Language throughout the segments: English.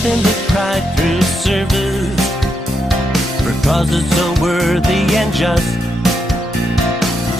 Strengthen the pride through service for causes so worthy and just.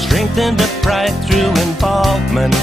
Strengthen the pride through involvement.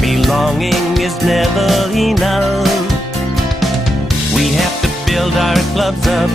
Belonging is never enough. We have to build our clubs up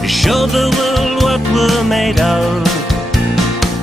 to show the world what we're made of.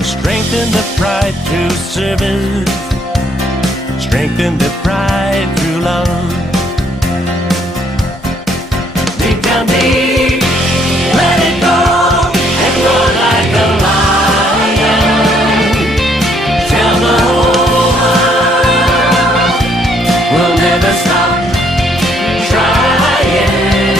Strengthen the pride through service. Strengthen the pride family.